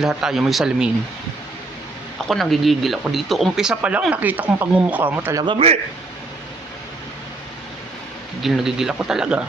Lahat tayo may salamin. Ako nagigigil ako dito. Umpisa pa lang nakita kong pagmumukha mo talaga. Be! Gigil nagigil ako talaga.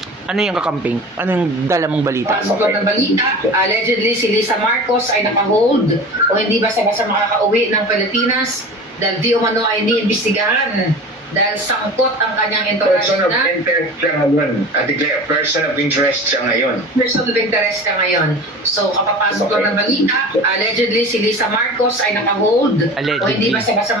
Ano yung kakamping? Ano yung dala mong balita? Pasok ng balita, allegedly si Lisa Marcos ay naka-hold o hindi basta-basta makakauwi ng Pilipinas dahil di umano ay iniimbestigahan dahil sangkot ang kanyang Person of international interest siya ngayon. At declare, person of interest siya ngayon. person of interest ka ngayon. So kapapasok lang ng balita, allegedly si Lisa Marcos ay naka-hold o Allegedly. hindi basta-basta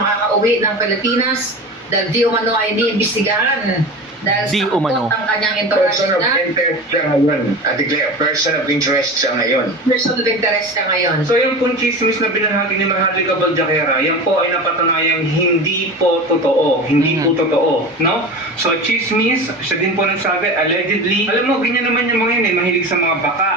makakauwi ng Pilipinas dahil di umano ay iniimbestigahan dahil Di umano. ang kanyang Person of interest siya ngayon. At declare, person of interest siya ngayon. person of interest ka ngayon. So yung pong chismis na binahagi ni Maharlika Baljakera, yan po ay napatunayang hindi po totoo. Hindi po totoo. No? So chismis, siya din po nagsabi, allegedly. Alam mo, ganyan naman yung mga yun eh. Mahilig sa mga baka,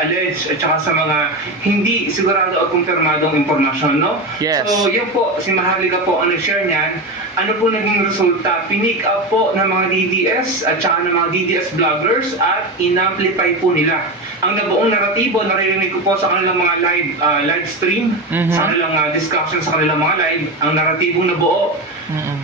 alleged, at saka sa mga hindi sigurado o kumpirmadong impormasyon. No? Yes. So yan po, si Maharlika po ang nag-share niyan. Ano po naging resulta? Pinick up po ng mga DDS at saka ng mga DDS vloggers at in-amplify po nila ang nabuong naratibo naririnig ko po sa kanilang mga live ah, live stream Mhm. sa kanilang ah, discussion sa kanilang mga live ang naratibo na buo Mm-mm.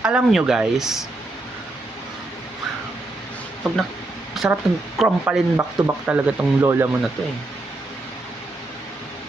Alam nyo guys, pag na, sarap ng crumpalin back to back talaga tong lola mo na to eh.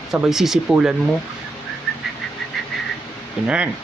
Sabay sisipulan mo. Ganyan.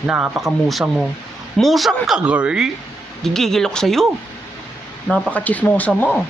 Napakamusang mo. Musang ka girl! Gigigil ako sa'yo. Napaka-chismosa mo.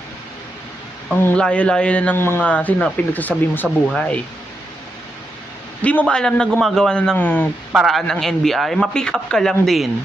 Ang layo-layo na ng mga pinagsasabi mo sa buhay. Di mo ba alam na gumagawa na ng paraan ang NBI? Ma-pick up ka lang din.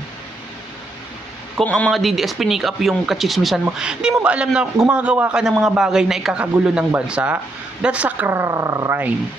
Kung ang mga DDS pinick up yung kachismisan mo, di mo ba alam na gumagawa ka ng mga bagay na ikakagulo ng bansa? That's a crime.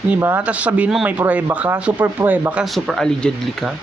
Di ba? Tapos sabihin mo may prueba ka, super prueba ka, super allegedly ka.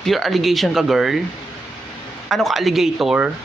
Pure allegation ka, girl. Ano ka, alligator?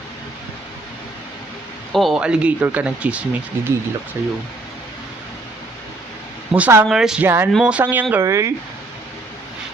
Oo, alligator ka ng chismis. Gigigil ako sa'yo. Musangers dyan. Musang yan, girl.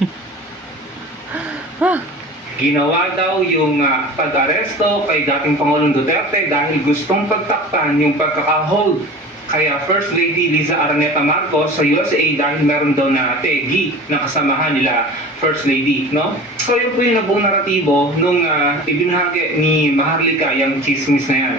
ginawa daw yung ah, pag-aresto kay dating Pangulong Duterte dahil gustong pagtakpan yung pagkaka-hold kaya First Lady Liza Araneta Marcos sa USA dahil meron daw na tegi na kasamahan nila First Lady, no? So yun po yung nabuong naratibo nung uh, ibinahagi ni Maharlika yung chismis na yan.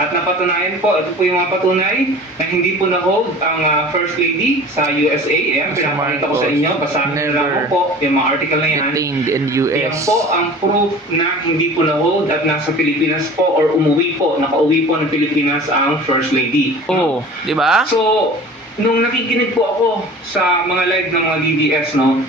At napatunayan po, ito po yung mga patunay na hindi po na-hold ang ah, First Lady sa USA. Ayan, pinapakita ko sa inyo. Basahin nyo lang po yung mga article na yan. In US. po ang proof na hindi po na-hold at nasa Pilipinas po or umuwi po, nakauwi po ng Pilipinas ang First Lady. Oo, di ba? So, nung nakikinig po ako sa mga live ng mga DDS, no,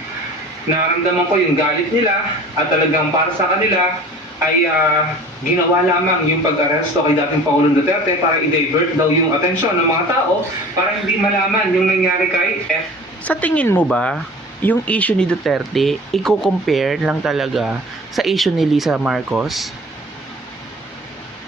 naramdaman ko yung galit nila at talagang para sa kanila ay ah, ginawa lamang yung pag-aresto kay dating Pangulong Duterte para i-divert daw yung atensyon ng mga tao para hindi malaman yung nangyari kay F. Sa tingin mo ba, yung issue ni Duterte, i-compare lang talaga sa issue ni Lisa Marcos?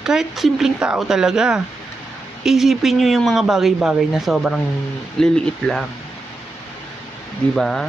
Kahit simpleng tao talaga. Isipin nyo yung mga bagay-bagay na sobrang liliit lang. Di ba?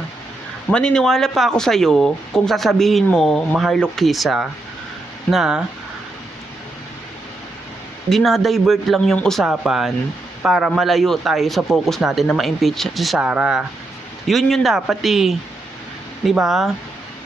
Maniniwala pa ako sa'yo kung sasabihin mo, Maharlok Kisa, na dinadivert lang yung usapan para malayo tayo sa focus natin na ma-impeach si Sara. Yun yung dapat eh. 'Di ba?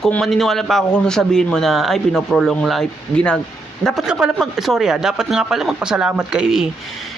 Kung maniniwala pa ako kung sasabihin mo na ay pinoprolong life, ginag dapat nga pala mag sorry ah, dapat nga pala magpasalamat kayo eh.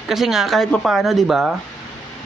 Kasi nga kahit papaano, 'di ba?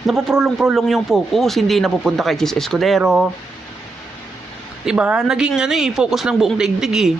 Napoprolong-prolong yung focus, hindi napupunta kay Chis Escudero. 'Di ba? Naging ano eh, focus ng buong daigdig eh.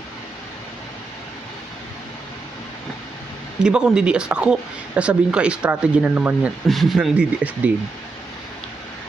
Di ba kung DDS ako, sasabihin ko ay strategy na naman yan ng DDS din.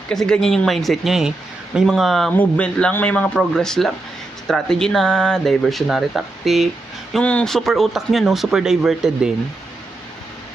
Kasi ganyan yung mindset niya eh. May mga movement lang, may mga progress lang. Strategy na, diversionary tactic. Yung super utak nyo, no, super diverted din.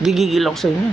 Gigigil ako sa inyo.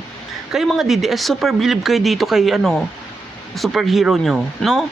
Kayo mga DDS, super believe kayo dito kay ano, superhero nyo, no?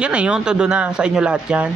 Yan na yun, todo na sa inyo lahat yan.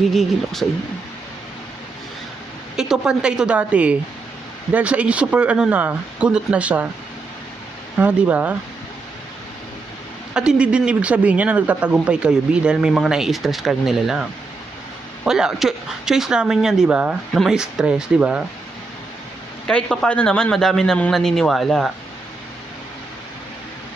Gigigil ako sa inyo. Ito pantay to dati. Dahil sa inyo super ano na, kunot na siya. Ha, di ba? At hindi din ibig sabihin niya na nagtatagumpay kayo, B, dahil may mga nai-stress kayong nilalang. Wala. Cho- choice namin yan, di ba? Na may stress, di ba? Kahit pa paano naman, madami namang naniniwala.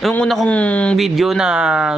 Yung una kong video na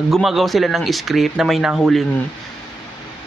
gumagaw sila ng script na may nahuling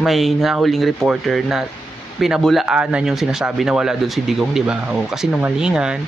may nahuling reporter na pinabulaanan yung sinasabi na wala doon si Digong, di ba? O kasi nungalingan.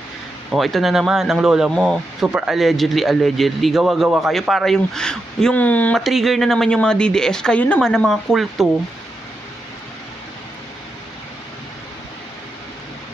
O ito na naman ang lola mo. Super allegedly allegedly gawa-gawa kayo para yung yung matrigger na naman yung mga DDS kayo naman ng mga kulto.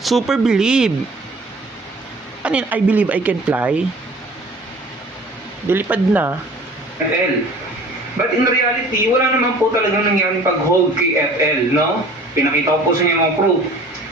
Super believe. Ano yun? I believe I can fly. Dilipad na. FL. But in reality, wala naman po talagang nangyaring pag-hold kay FL, no? Pinakita ko po sa inyo mga proof.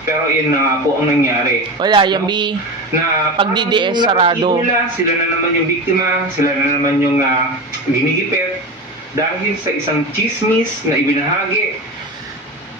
Pero yun na nga po ang nangyari. Wala, yan, B. Na Pag DDS yung sarado. Nila, sila na naman yung biktima, sila na naman yung uh, ginigipit dahil sa isang chismis na ibinahagi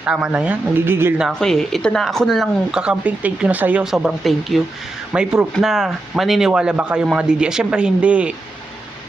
Tama na yan. Nagigigil na ako eh. Ito na, ako na lang kakamping thank you na sa'yo. Sobrang thank you. May proof na. Maniniwala ba kayo mga DDS? Siyempre hindi.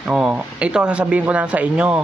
Oh, ito sasabihin ko na sa inyo.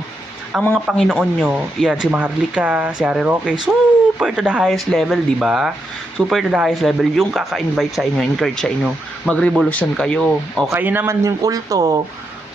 Ang mga Panginoon nyo, yan, si Maharlika, si Harry Roque, super to the highest level, di ba? Super to the highest level, yung kaka-invite sa inyo, encourage sa inyo, mag-revolution kayo. O, kayo naman yung kulto,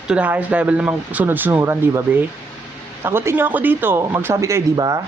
to the highest level namang sunod-sunuran, di ba, be? Sagutin nyo ako dito, magsabi kayo, di ba?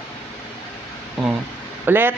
Oh. Ulit,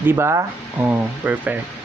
di ba? Oh, perfect.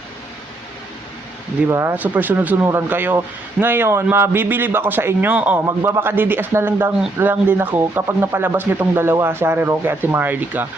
Di ba? Super sunod-sunuran kayo. Ngayon, mabibilib ako sa inyo. Oh, magbabaka DDS na lang, lang, lang din ako kapag napalabas nyo tong dalawa, si Harry Roque at si Maharlika,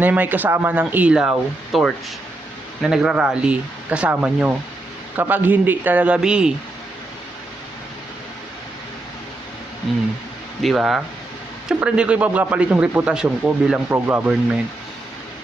na may kasama ng ilaw, torch, na nagrarally, kasama nyo. Kapag hindi talaga, B. Hmm. Di ba? Siyempre, hindi ko ipapakapalit yung reputasyon ko bilang pro-government.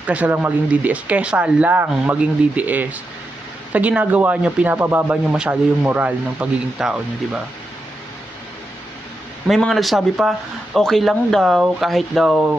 Kesa lang maging DDS. Kesa lang maging DDS sa ginagawa nyo, pinapababa nyo masyado yung moral ng pagiging tao nyo, di ba? May mga nagsabi pa, okay lang daw kahit daw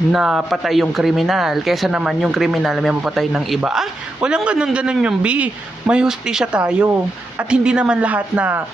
na patay yung kriminal kaysa naman yung kriminal may mapatay ng iba. Ay, walang ganun-ganun yung B. May hustisya tayo. At hindi naman lahat na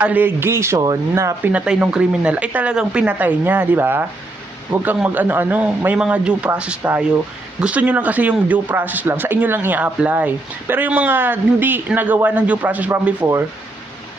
allegation na pinatay ng kriminal ay talagang pinatay niya, di ba? Huwag kang mag-ano-ano. May mga due process tayo. Gusto nyo lang kasi yung due process lang. Sa inyo lang i-apply. Pero yung mga hindi nagawa ng due process from before,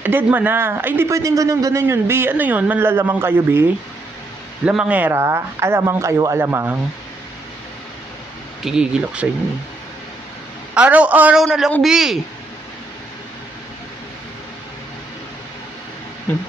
dead man na. Ay, hindi pwedeng ganun-ganun yun, B. Ano yun? Manlalamang kayo, B? Lamangera? Alamang kayo, alamang? Kigigil ako sa inyo. eh. Araw-araw na lang, B! Hmm.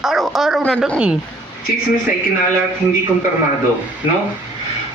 Araw-araw na lang eh. Chismis na ikinalat, hindi kumpirmado, no?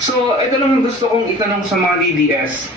So, ito lang ang gusto kong itanong sa mga DDS.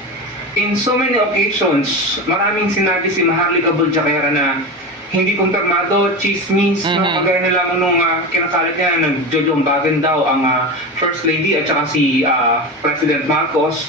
In so many occasions, maraming sinabi si Maharlika Buljakera na hindi kumpirmado, chismis, no? Mhm. Kagaya na lamang nung uh, kinakalat niya na nag-jojombagan daw ang ah, First Lady at saka si ah, President Marcos.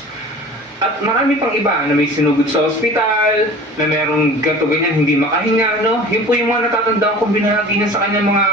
At marami pang iba na may sinugod sa ospital, na merong ganto ganyan hindi makahinga, no? Yun po yung mga natatandaan kong binahagi niya sa kanyang mga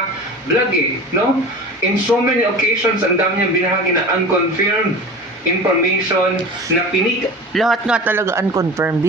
vlog eh, no? In so many occasions, ang dami niyang binahagi na unconfirmed information na pinik Lahat nga talaga unconfirmed, B.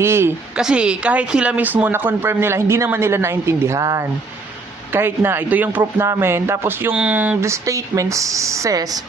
Kasi kahit sila mismo na-confirm nila, hindi naman nila naintindihan. Kahit na ito yung proof namin, tapos yung the statement says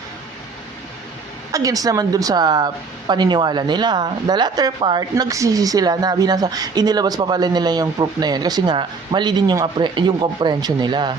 against naman dun sa paniniwala nila. The latter part, nagsisi sila na binasa, inilabas pa pala nila yung proof na yun. Kasi nga, mali din yung, appre- yung comprehension nila.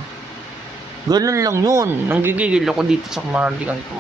Ganun lang yun. Nanggigigil ako dito sa maralikan ko.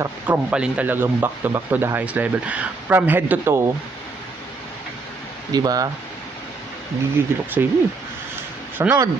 Tarap krumpalin talagang back to back to the highest level. From head to toe. Di ba? Gigigil ako sa iyo. eh. Sunod.